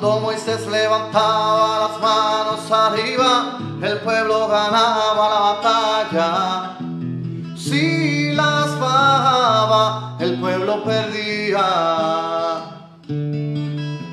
Cuando Moisés levantaba las manos arriba, el pueblo ganaba la batalla. Si las bajaba, el pueblo perdía.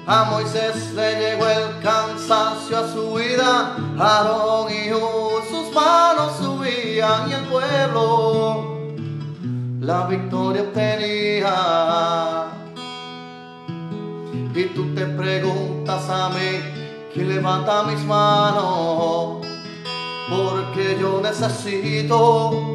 A Moisés le llegó el cansancio a su vida, Aarón y sus manos subían y el pueblo la victoria obtenía. Y tú te preguntas a mí, ¿quién levanta mis manos? Porque yo necesito,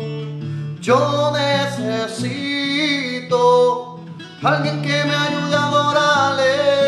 yo necesito alguien que me ayude a adorarle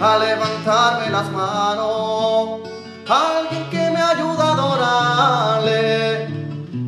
a levantarme las manos. Alguien que me ayude a adorarle,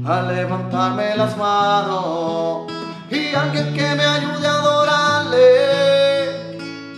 a levantarme las manos. Y alguien que me ayude a adorarle,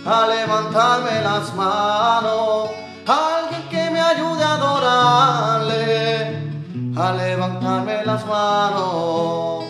a levantarme las manos. Alguien que me ayude a adorarle, a levantarme las manos.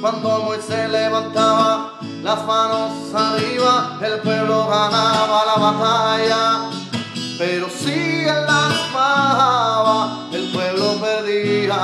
Cuando Moisés levantaba las manos arriba, el pueblo ganaba la batalla. Pero si él las bajaba, el pueblo perdía.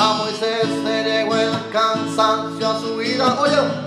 A Moisés le llegó el cansancio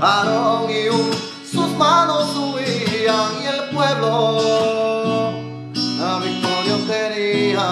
Aarón y un, sus manos subían y el pueblo la victoria tenía.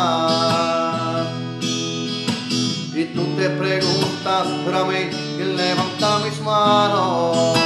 Y tú te preguntas, para mí, ¿quién levanta mis manos?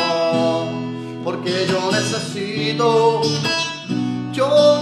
Porque yo necesito, yo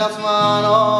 levantarme las manos.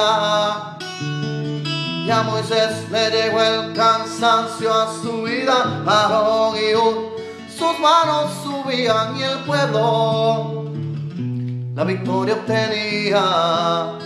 Perdía. Y a Moisés le llegó el cansancio a su vida, Aarón y Hur, sus manos subían y el pueblo la victoria obtenía.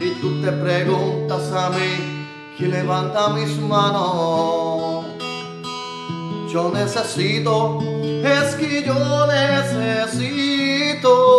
Y tú te preguntas a mí, ¿quién levanta mis manos? Yo necesito, es que yo necesito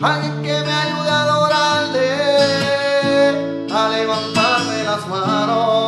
alguien que me ayude a adorarle, a levantarme las manos,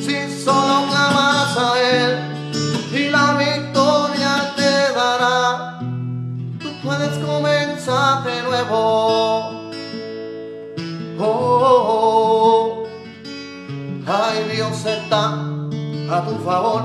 si solo clamas a Él y la victoria te dará. Tú puedes comenzar de nuevo. Oh. Ay, Dios está a tu favor.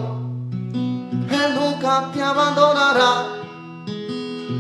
Él nunca te abandonará.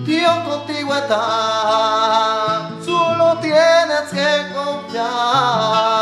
Dios contigo está, solo tienes que confiar.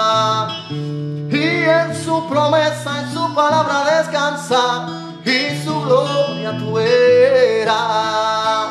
Promesa, en su palabra descansar. Y su gloria tú verás.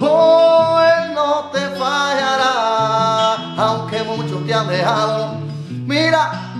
Oh, Él no te fallará. Aunque muchos te han dejado. Mira,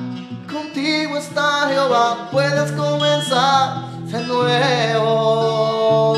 contigo está Jehová. Puedes comenzar de nuevo.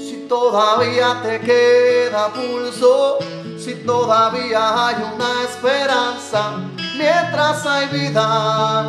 Si todavía te queda pulso, si todavía hay una esperanza, mientras hay vida,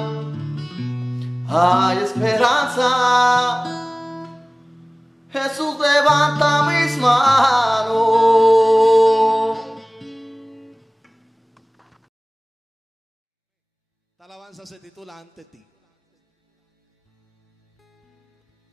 hay esperanza. Jesús levanta mis manos. Esta alabanza se titula Ante ti.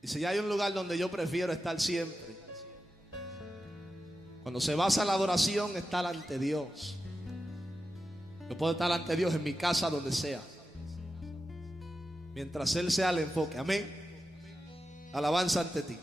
Y si hay un lugar donde yo prefiero estar siempre, cuando se basa la adoración, estar ante Dios. Yo puedo estar ante Dios en mi casa, donde sea. Mientras Él sea el enfoque. Amén. Alabanza ante ti.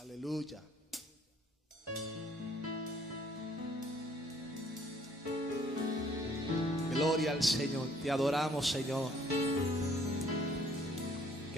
Aleluya. Gloria al Señor. Te adoramos, Señor.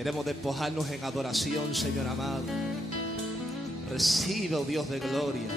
Queremos despojarnos en adoración, Señor amado. Recibe, oh Dios de gloria,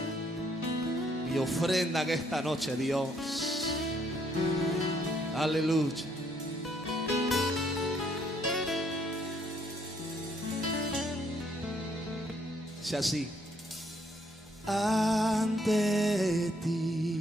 mi ofrenda en esta noche, Dios. Aleluya. Sea así. Ante ti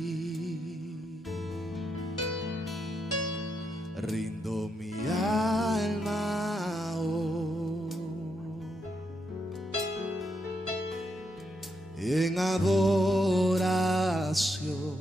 adoración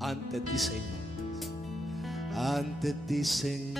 ante ti, Señor, ante ti, Señor.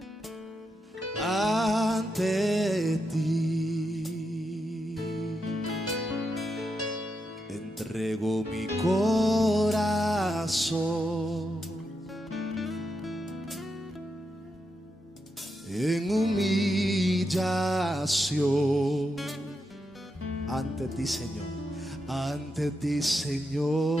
Ante ti, Señor.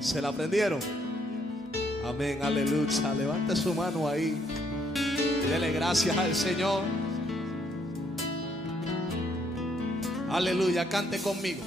¿Se la aprendieron? Amén, aleluya. Levante su mano ahí. y Dele gracias al Señor. Aleluya, cante conmigo.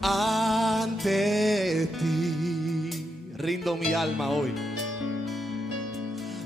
Ante ti rindo mi alma hoy.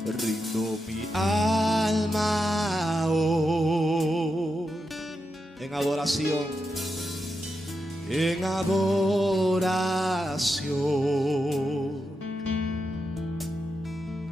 Rindo mi alma hoy en adoración. En adoración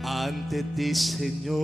ante ti, Señor.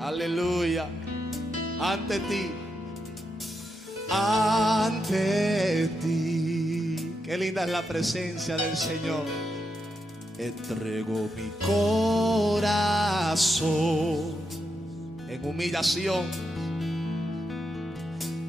Aleluya. Ante ti. Ante ti. Qué linda es la presencia del Señor. Entrego mi corazón en humillación.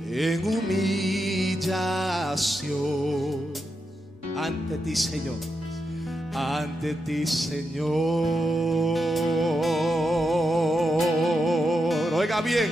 En humillación ante ti, Señor ante ti, Señor. Oiga bien,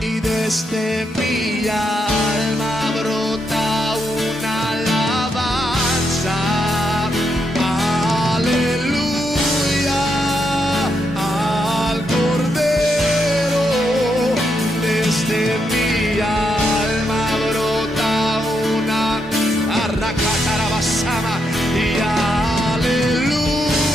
y desde mi alma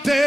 delante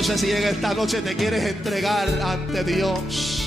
no sé si en esta noche te quieres entregar ante Dios.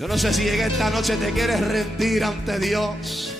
Yo no sé si en esta noche te quieres rendir ante Dios.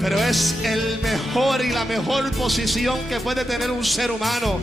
Pero es el mejor y la mejor posición que puede tener un ser humano.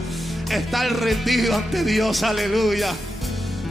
Estar rendido ante Dios. Aleluya.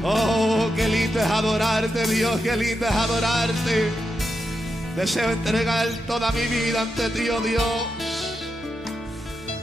Oh, qué lindo es adorarte, Dios. Qué lindo es adorarte. Deseo entregar toda mi vida ante ti, oh Dios.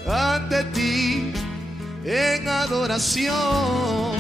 Ante ti en adoración.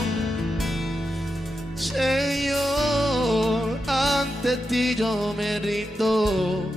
Señor, ante ti yo me rindo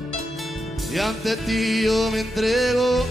y ante ti yo me entrego,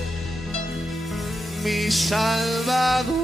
mi Salvador.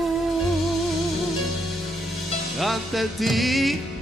Ante ti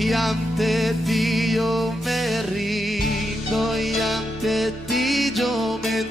y ante ti yo me rindo y ante ti yo me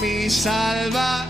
mi salva.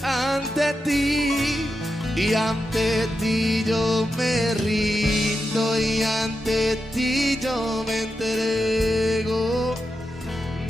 Ante ti y ante ti yo me rindo y ante ti yo me entrego.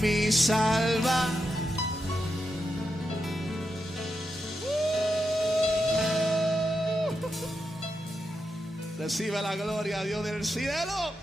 Mi salva Recibe la gloria a Dios del cielo.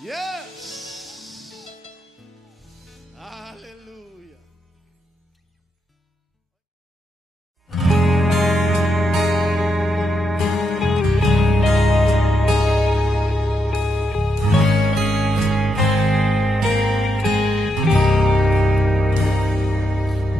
Yes. Aleluya.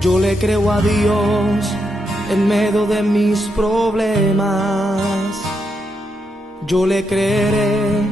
Yo le creo a Dios en medio de mis problemas. Yo le creeré,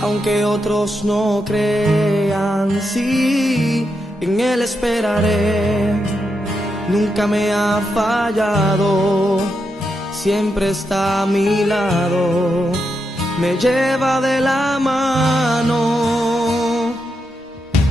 aunque otros no crean. Sí, en Él esperaré. Nunca me ha fallado, siempre está a mi lado. Me lleva de la mano,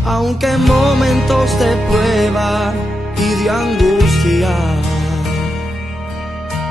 aunque en momentos de prueba y de angustia.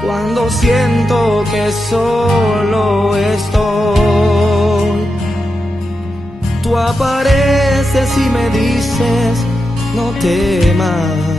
Cuando siento que solo estoy, tú apareces y me dices, no temas.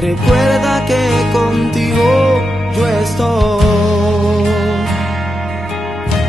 Recuerda que contigo yo estoy.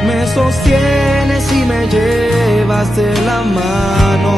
Me sostienes y me llevas de la mano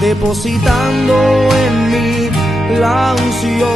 depositando en mí la unción,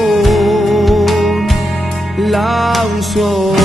la unción.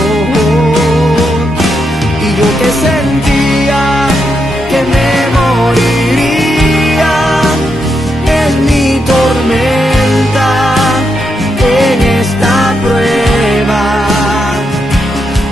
Y yo que sentía que me moriría en mi tormenta, en esta prueba.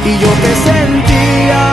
Y yo que sentía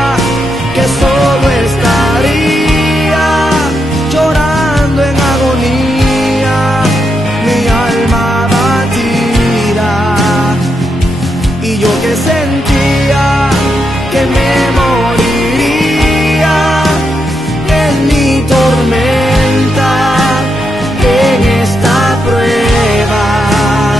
que solo estaría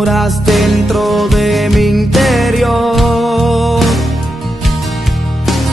moras dentro de mi interior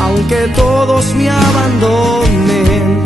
aunque todos me abandonen,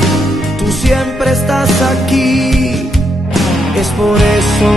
tú siempre estás aquí. Es por eso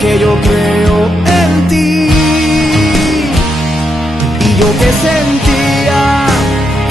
que yo creo en ti. Y yo que sentía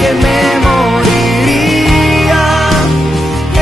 que me moriría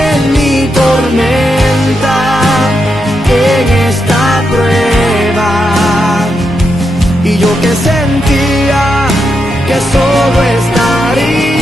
en mi tormenta, que sentía que solo estaría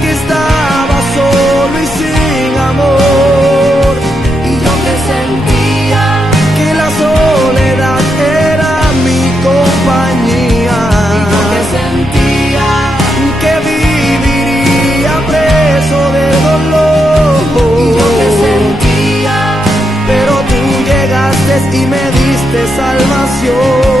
y me diste salvación.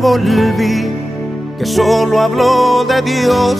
Volví, que solo hablo de Dios,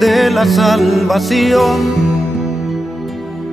de la salvación,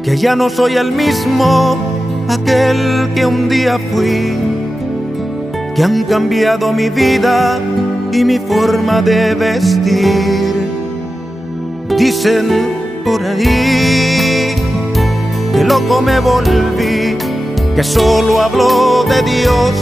que ya no soy el mismo, aquel que un día fui, que han cambiado mi vida y mi forma de vestir. Dicen por ahí que loco me volví, que solo hablo de Dios,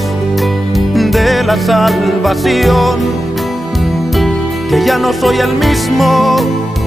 de la salvación, que ya no soy el mismo,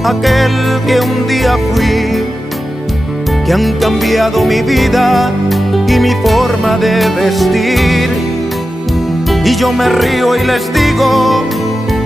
aquel que un día fui, que han cambiado mi vida y mi forma de vestir. Y yo me río y les digo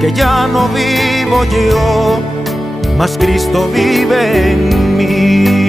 que ya no vivo yo, mas Cristo vive en mí.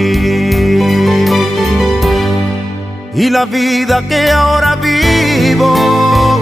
Y la vida que ahora vivo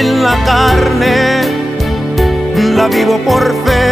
en la carne, la vivo por fe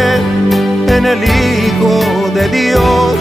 en el Hijo de Dios,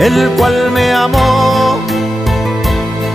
el cual me amó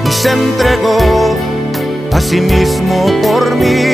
y se entregó a sí mismo por mí.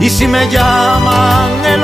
Y si me llaman el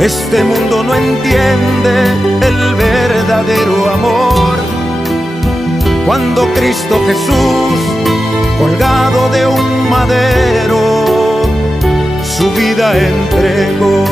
Este mundo no entiende el verdadero amor. Cuando Cristo Jesús, colgado de un madero, su vida entregó.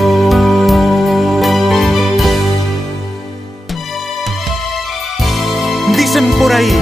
Dicen por ahí,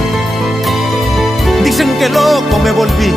dicen que loco me volví,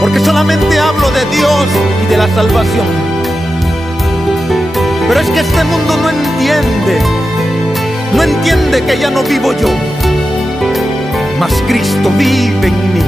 porque solamente hablo de Dios y de la salvación. Pero es que este mundo no entiende, no entiende que ya no vivo yo, mas Cristo vive en mí.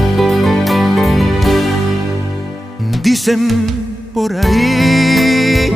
Dicen por ahí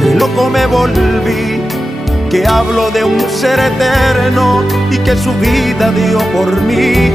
que loco me volví que hablo de un ser eterno y que su vida dio por mí,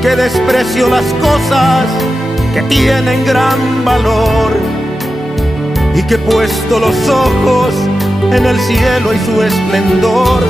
que desprecio las cosas que tienen gran valor y que he puesto los ojos en el cielo y su esplendor.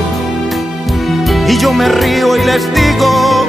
Y yo me río y les digo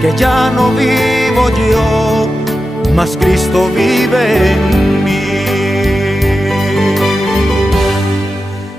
que ya no vivo yo, mas Cristo vive en mí.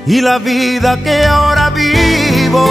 y la vida que ahora vivo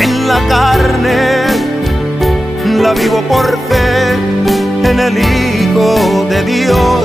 en la carne, la vivo por fe en el Hijo de Dios,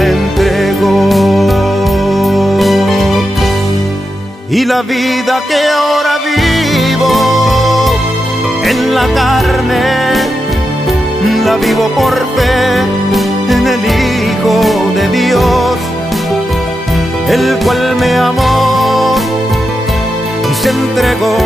entregó. Y la vida que ahora vivo en la carne, la vivo por fe en el Hijo de Dios el cual me amó y se entregó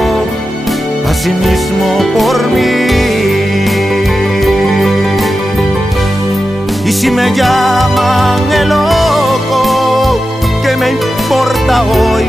a sí mismo por mí. Y si me llaman el loco, ¿qué me importa hoy?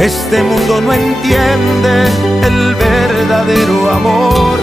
Este mundo no entiende el verdadero amor.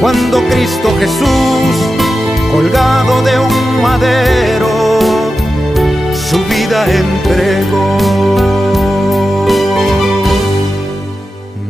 Cuando Cristo Jesús, colgado de un madero, su vida entregó.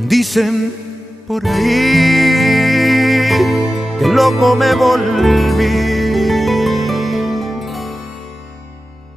Dicen por ahí loco me volví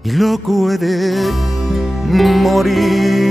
y loco he de morir.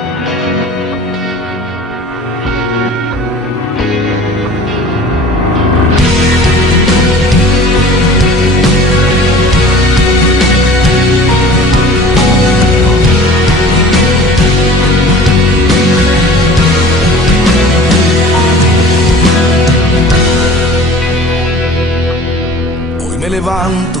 Levanto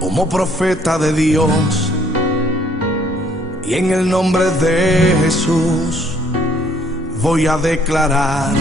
como profeta de Dios y en el nombre de Jesús voy a declarar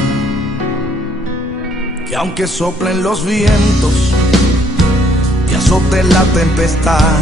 que aunque soplen los vientos y azote la tempestad,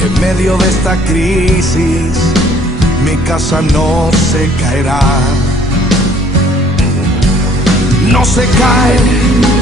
en medio de esta crisis mi casa no se caerá. No se cae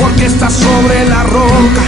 porque está sobre la roca,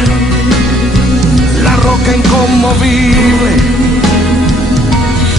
la roca inconmovible.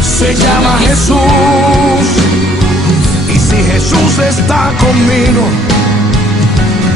Se llama Jesús. Y si Jesús está conmigo,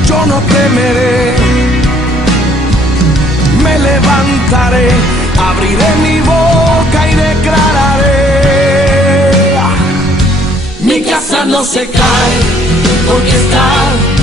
yo no temeré. Me levantaré, abriré mi boca y declararé. Mi casa no se cae porque está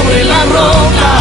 sobre la roca.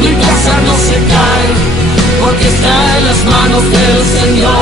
Mi casa no se cae porque está en las manos del Señor.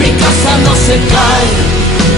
Mi casa no se cae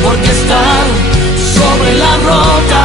porque está sobre la roca.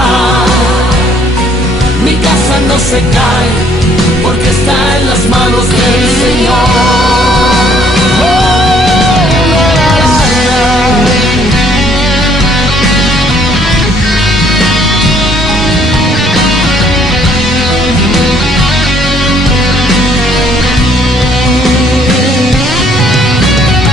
Mi casa no se cae porque está en las manos del Señor.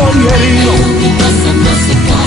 Estoy herido.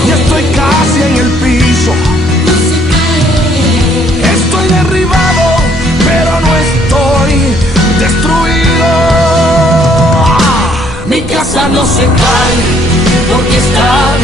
Y estoy casi en el piso. Estoy derribado, pero no estoy destruido. Mi casa no se cae porque está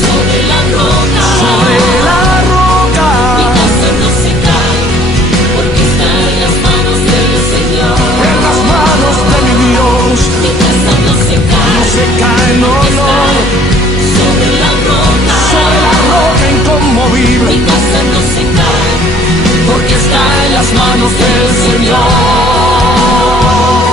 sobre la roca. Sobre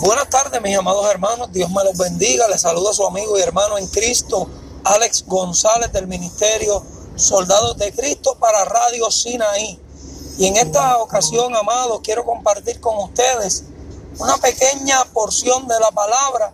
Buenas tardes, mis amados hermanos. Dios me los bendiga. Les saludo a su amigo y hermano en Cristo, Alex González del Ministerio Soldados de Cristo para Radio Sinaí. Y en esta ocasión, amados, quiero compartir con ustedes una pequeña porción de la palabra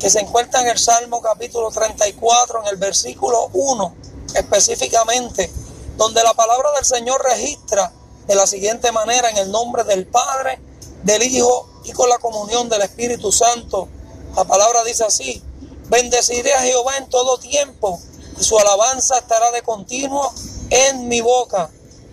que se encuentra en el Salmo capítulo 34, en el versículo 1 específicamente, donde la palabra del Señor registra de la siguiente manera, en el nombre del Padre, del Hijo y con la comunión del Espíritu Santo. La palabra dice así, bendeciré a Jehová en todo tiempo y su alabanza estará de continuo en mi boca.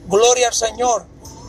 Gloria al Señor.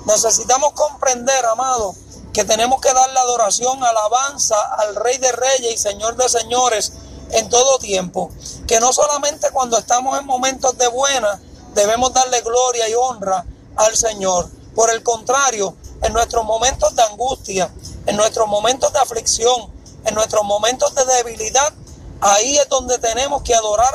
Necesitamos comprender, amado, que tenemos que dar la adoración, alabanza al Rey de Reyes y Señor de Señores en todo tiempo. Que no solamente cuando estamos en momentos de buena debemos darle gloria y honra al Señor. Por el contrario, en nuestros momentos de angustia, en nuestros momentos de aflicción, en nuestros momentos de debilidad, ahí es donde tenemos que adorar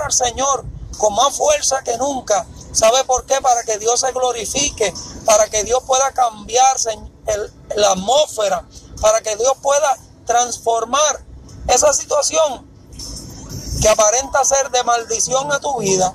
al Señor con más fuerza que nunca. ¿Sabe por qué? Para que Dios se glorifique, para que Dios pueda cambiarse la atmósfera, para que Dios pueda transformar esa situación que aparenta ser de maldición a tu vida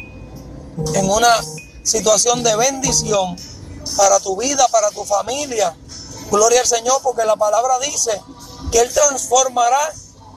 en una situación de bendición para tu vida, para tu familia. Gloria al Señor porque la palabra dice que Él transformará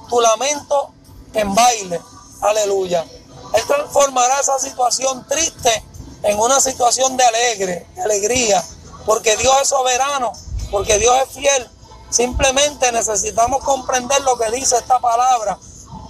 tu lamento en baile. Aleluya. Él transformará esa situación triste en una situación de alegre, de alegría, porque Dios es soberano, porque Dios es fiel. Simplemente necesitamos comprender lo que dice esta palabra.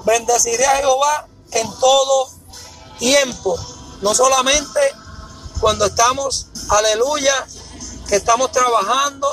Bendeciré a Jehová en todo tiempo, no solamente cuando estamos, aleluya, que estamos trabajando,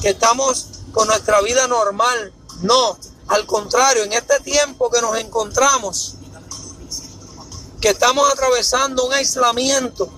que estamos con nuestra vida normal. No, al contrario, en este tiempo que nos encontramos, que estamos atravesando un aislamiento,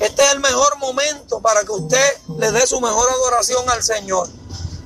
este es el mejor momento para que usted le dé su mejor adoración al Señor.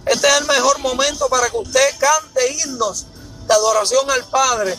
Este es el mejor momento para que usted cante himnos de adoración al Padre.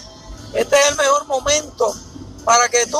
Este es el mejor momento para que tú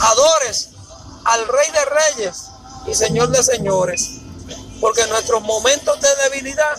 adores al Rey de Reyes y Señor de Señores. Porque en nuestros momentos de debilidad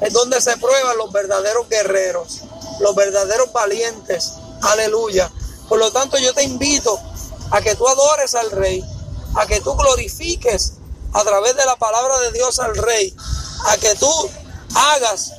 es donde se prueban los verdaderos guerreros, los verdaderos valientes. Aleluya. Por lo tanto, yo te invito a que tú adores al Rey, a que tú glorifiques a través de la palabra de Dios al Rey, a que tú hagas,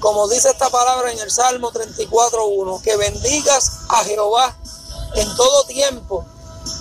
como dice esta palabra en el Salmo 34.1, que bendigas a Jehová en todo tiempo,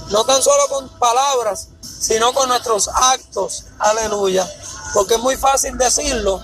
no tan solo con palabras, sino con nuestros actos. Aleluya. Porque es muy fácil decirlo,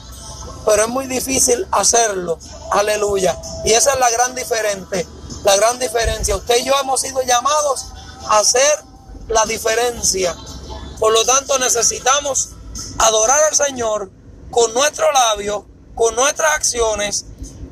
pero es muy difícil hacerlo. Aleluya. Y esa es la gran diferencia. La gran diferencia. Usted y yo hemos sido llamados a hacer la diferencia. Por lo tanto, necesitamos adorar al Señor con nuestro labio, con nuestras acciones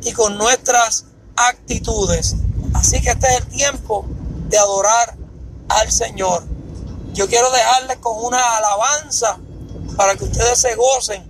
y con nuestras actitudes. Así que este es el tiempo de adorar al Señor. Yo quiero dejarles con una alabanza para que ustedes se gocen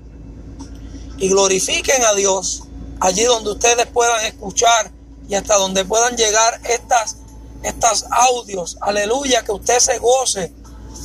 y glorifiquen a Dios allí donde ustedes puedan escuchar y hasta donde puedan llegar estas, estas audios. Aleluya, que usted se goce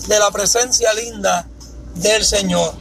de la presencia linda del Señor.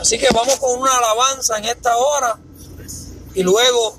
Así que vamos con una alabanza en esta hora y luego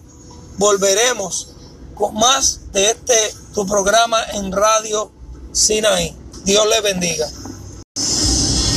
volveremos con más de este tu programa en Radio Sinaí. Dios le bendiga.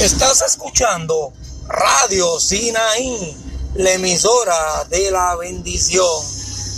Estás escuchando Radio Sinaí, la emisora de la bendición.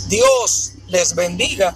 Dios les bendiga.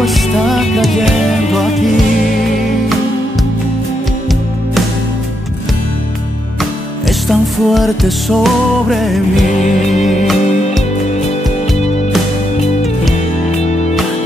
Está cayendo aquí. Es tan fuerte sobre mí.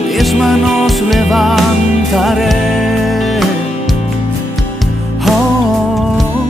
Mis manos levantaré. Oh,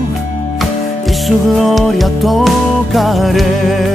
y su gloria tocaré.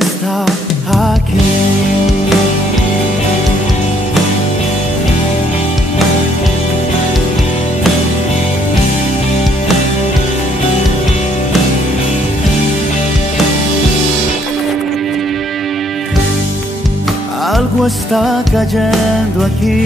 está aquí. Algo está cayendo aquí.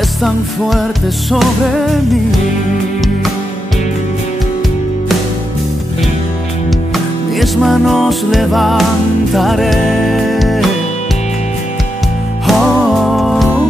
Es tan fuerte sobre mí. Manos levantaré. Oh,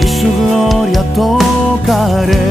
y su gloria tocaré.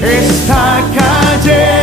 está cayendo.